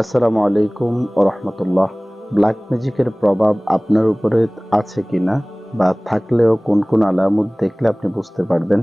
আসসালামু আলাইকুম রহমতুল্লাহ। ব্ল্যাক ম্যাজিকের প্রভাব আপনার উপরে আছে কিনা বা থাকলেও কোন কোন আলামত দেখলে আপনি বুঝতে পারবেন,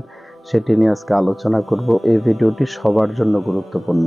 সেটি নিয়ে আজকে আলোচনা করব। এই ভিডিওটি সবার জন্য গুরুত্বপূর্ণ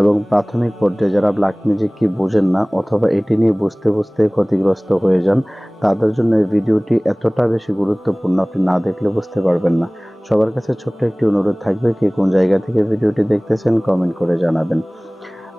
এবং প্রাথমিক পর্যায়ে যারা ব্ল্যাক ম্যাজিক কি বোঝেন না অথবা এটি নিয়ে বুঝতে বুঝতে ক্ষতিগ্রস্ত হয়ে যান, তাদের জন্য এই ভিডিওটি এতটা বেশি গুরুত্বপূর্ণ আপনি না দেখলে বুঝতে পারবেন না। সবার কাছে ছোট্ট একটি অনুরোধ থাকবে, কে কোন জায়গা থেকে ভিডিওটি দেখতেছেন কমেন্ট করে জানাবেন।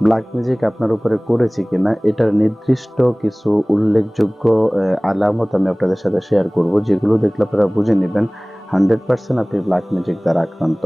ব্ল্যাক ম্যাজিক আপনার উপরে করেছে কিনা, এটার নির্দিষ্ট কিছু উল্লেখযোগ্য আলামত আমি আপনাদের সাথে শেয়ার করব, যেগুলো দেখলে আপনারা বুঝে নেবেন। হান্ড্রেড পার্সেন্ট আপনি ব্ল্যাক ম্যাজিক দ্বারা আক্রান্ত।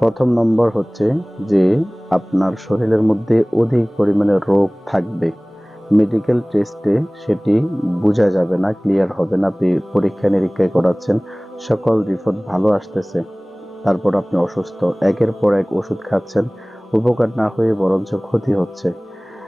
প্রথম নম্বর হচ্ছে যে, আপনার শরীরের মধ্যে অধিক পরিমাণে রোগ থাকবে। মেডিকেল টেস্টে সেটি বোঝা যাবে না ক্লিয়ার হবে না, আপনি পরীক্ষা নিরীক্ষায় করাচ্ছেন, সকল রিপোর্ট ভালো আসতেছে। তারপর আপনি অসুস্থ, একের পর এক ওষুধ খাচ্ছেন উপকার না হয়ে বরঞ্চ ক্ষতি হচ্ছে।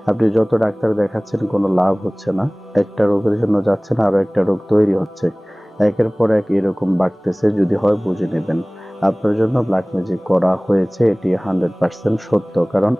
আপনি যত ডাক্তার দেখাচ্ছেন, কোনো লাভ হচ্ছে না। একটা রোগের জন্য যাচ্ছেন আরও একটা রোগ তৈরি হচ্ছে। একের পর এক এরকম বাড়তেছে, যদি হয় বুঝে নেবেন। আপনার জন্য ব্ল্যাক ম্যাজিক করা হয়েছে, এটি হান্ড্রেড পার্সেন্ট সত্য। কারণ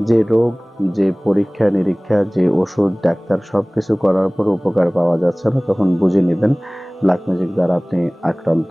যে রোগ, যে পরীক্ষা, নিরীক্ষা, যে ওষুধ, ডাক্তার সব কিছু করার পর উপকার পাওয়া যাচ্ছে না, তখন বুঝে নেবেন ব্ল্যাক ম্যাজিক দ্বারা আপনি আক্রান্ত।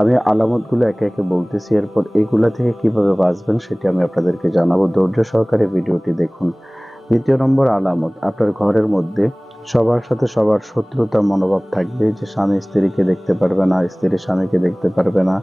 আমি আলামতগুলো একে একে বলতেছি, এরপর এগুলা থেকে কীভাবে বাঁচবেন সেটি আমি আপনাদেরকে জানাব। ধৈর্য সহকারে ভিডিওটি দেখুন। দ্বিতীয় নম্বর, আলামত। আপনার ঘরের মধ্যে সবার সাথে সবার শত্রুতা মনোভাব থাকবে যে স্বামী স্ত্রীকে দেখতে পারবে না, স্ত্রী স্বামীকে দেখতে পারবে না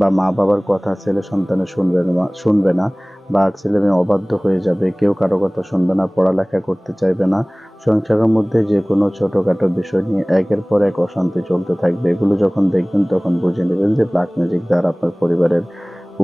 বা মা বাবার কথা ছেলে সন্তানে শুনবে না শুনবে না বা ছেলে মেয়ে অবাধ্য হয়ে যাবে, কেউ কারও কথা শুনবে না, পড়ালেখা করতে চাইবে না, সংসারের মধ্যে যে কোনো ছোটোখাটো বিষয় নিয়ে একের পর এক অশান্তি চলতে থাকবে, এগুলো যখন দেখবেন তখন বুঝে নেবেন যে ব্ল্যাক ম্যাজিক দ্বারা আপনার পরিবারের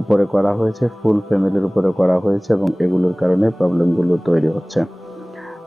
উপরে করা হয়েছে ফুল ফ্যামিলির উপরে করা হয়েছে এবং এগুলোর কারণে প্রবলেমগুলো তৈরি হচ্ছে।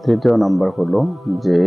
তৃতীয় নাম্বার হলো যে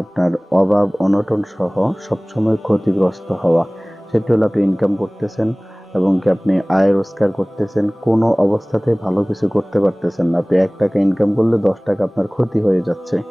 আপনার অভাব, অনটন সহ সবসময় ক্ষতিগ্রস্ত হওয়া, সেটি হলো আপনি ইনকাম করতেছেন এবং কি আপনি আয় রোজগার করতেছেন, কোনো অবস্থাতে ভালো কিছু করতে পারতেছেন না। আপনি এক টাকা ইনকাম করলে দশ টাকা আপনার ক্ষতি হয়ে যাচ্ছে।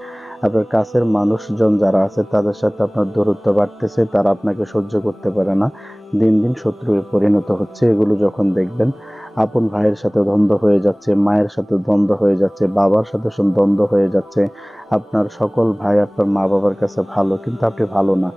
আপনার কাছের মানুষজন যারা আছে, তাদের সাথে আপনার দূরত্ব বাড়তেছে, তারা আপনাকে সহ্য করতে পারে না। দিন দিন শত্রুয়ে পরিণত হচ্ছে। এগুলো যখন দেখবেন, আপন ভাইয়ের সাথে দ্বন্দ্ব হয়ে যাচ্ছে, মায়ের সাথে দ্বন্দ্ব হয়ে যাচ্ছে, বাবার সাথে দ্বন্দ্ব হয়ে যাচ্ছে। আপনার সকল ভাই আপনার মা বাবার কাছে ভালো, কিন্তু আপনি ভালো না।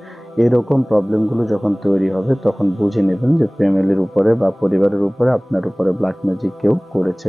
এরকম প্রবলেমগুলো যখন তৈরি হবে, তখন বুঝে নেবেন যে ফ্যামিলির উপরে বা পরিবারের উপরে, আপনার উপরে ব্ল্যাক ম্যাজিক কেউ করেছে।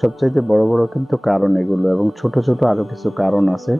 সবচাইতে বড় বড় কিন্তু কারণ এগুলো এবং ছোট ছোট আরও কিছু কারণ আছে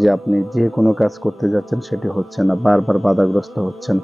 যে আপনি যে কোনো কাজ করতে যাচ্ছেন সেটি হচ্ছে না, বারবার বাধাগ্রস্ত হচ্ছেন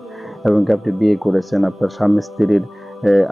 এবং কি আপনি বিয়ে করেছেন, আপনার স্বামী স্ত্রীর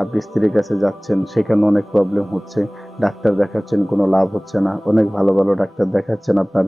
আপনি স্ত্রীর কাছে যাচ্ছেন, সেখানে অনেক প্রবলেম হচ্ছে, ডাক্তার দেখাচ্ছেন, কোনো লাভ হচ্ছে না, অনেক ভালো ভালো ডাক্তার দেখাচ্ছেন আপনার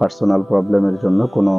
পার্সোনাল প্রবলেমের জন্য কোনো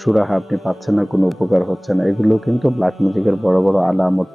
সুরাহা আপনি পাচ্ছেন না, কোনো উপকার হচ্ছে না। এগুলো কিন্তু ব্ল্যাক ম্যাজিকের বড় বড় আলামত।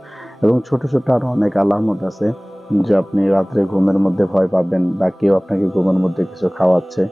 এবং ছোট ছোট আরও অনেক আলামত আছে যে আপনি রাত্রে ঘুমের মধ্যে ভয় পাবেন বা কেউ আপনাকে ঘুমের মধ্যে কিছু খাওয়াচ্ছে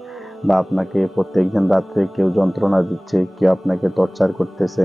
বা আপনাকে প্রত্যেকদিন রাত্রে কেউ যন্ত্রণা দিচ্ছে, কেউ আপনাকে টর্চার করতেছে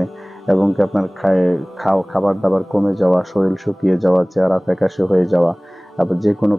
এবং কি আপনার খায়, খাওয়া, খাবার দাবার কমে যাওয়া, শরীর শুকিয়ে যাওয়া, চেহারা ফ্যাকাশে হয়ে যাওয়া আবার যে কোনো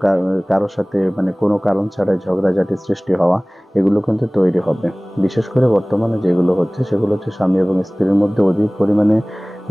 কারোর সাথে মানে কোনো কারণ ছাড়াই ঝগড়াঝাটি সৃষ্টি হওয়া, এগুলো কিন্তু তৈরি হবে। বিশেষ করে বর্তমানে যেগুলো হচ্ছে, সেগুলো হচ্ছে স্বামী এবং স্ত্রীর মধ্যে অধিক পরিমাণে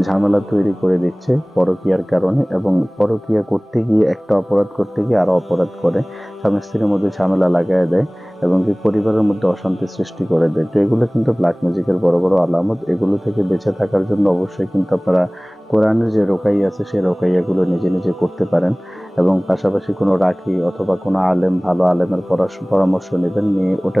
ঝামেলা তৈরি করে দিচ্ছে পরকিয়ার কারণে এবং পরকিয়া করতে গিয়ে একটা অপরাধ করতে গিয়ে আরও অপরাধ করে। স্বামী স্ত্রীর মধ্যে ঝামেলা লাগাই দেয় এবং কি পরিবারের মধ্যে অশান্তি সৃষ্টি করে দেয়। তো এগুলো কিন্তু ব্ল্যাক ম্যাজিকের বড় বড় আলামত। এগুলো থেকে বেঁচে থাকার জন্য অবশ্যই কিন্তু আপনারা কোরআনের যে রোকাই আছে, সেই রোকাইয়াগুলো নিজে নিজে করতে পারেন। এবং পাশাপাশি কোনো রাখি অথবা কোনো আলেম, ভালো আলেমের পরামর্শ নেবেন, নিয়ে ওটা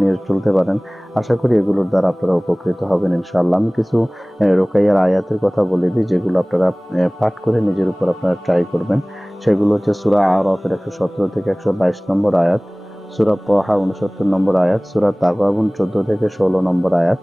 নিয়ে চলতে পারেন। আশা করি এগুলোর দ্বারা আপনারা উপকৃত হবেন ইনশাআল্লাহ। আমি কিছু রোকাইয়ার আয়াতের কথা বলে দিই, যেগুলো আপনারা পাঠ করে নিজের উপর আপনারা ট্রাই করবেন। সেগুলো হচ্ছে সুরা আরফের একশো সতেরো থেকে একশো বাইশ নম্বর আয়াত, সুরা পহা উনসত্তর নম্বর আয়াত, সুরা তাগাবুন চোদ্দ থেকে ষোলো নম্বর আয়াত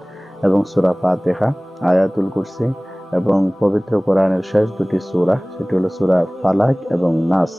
এবং সুরা ফাতেহা, আয়াতুল কুরসি এবং পবিত্র কোরআনের শেষ দুটি সুরা, সেটি হলো সুরা ফালাক এবং নাস।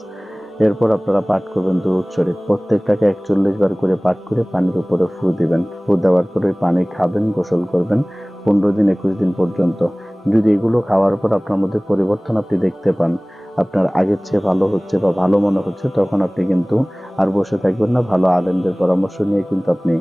এরপর আপনারা পাঠ করবেন দুরুদ শরীফ। প্রত্যেকটাকে একচল্লিশ বার করে পাঠ করে পানির উপরে ফু দিবেন। ফু দেওয়ার পরে পানি খাবেন, গোসল করবেন। পনেরো দিন, একুশ দিন পর্যন্ত। যদি এগুলো খাওয়ার পর আপনার মধ্যে পরিবর্তন আপনি দেখতে পান, আপনার আগের চেয়ে ভালো হচ্ছে বা ভালো মনে হচ্ছে, তখন আপনি কিন্তু আর বসে থাকবেন না। ভালো আলেমদের পরামর্শ নিয়ে কিন্তু আপনি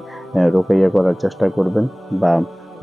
রোকাইয়া করার চেষ্টা করবেন বা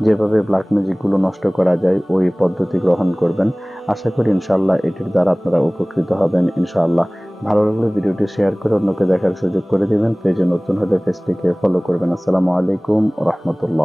যেভাবে ব্ল্যাক ম্যাজিকগুলো নষ্ট করা যায়, ওই পদ্ধতি গ্রহণ করবেন। আশা করি ইনশাল্লাহ এটির দ্বারা আপনারা উপকৃত হবেন ইনশাআল্লাহ। ভালো লাগলে ভিডিওটি শেয়ার করে অন্যকে দেখার সুযোগ করে দিবেন। পেজে নতুন হলে পেজটিকে ফলো করবেন। আসসালামু আলাইকুম রহমতুল্লাহ।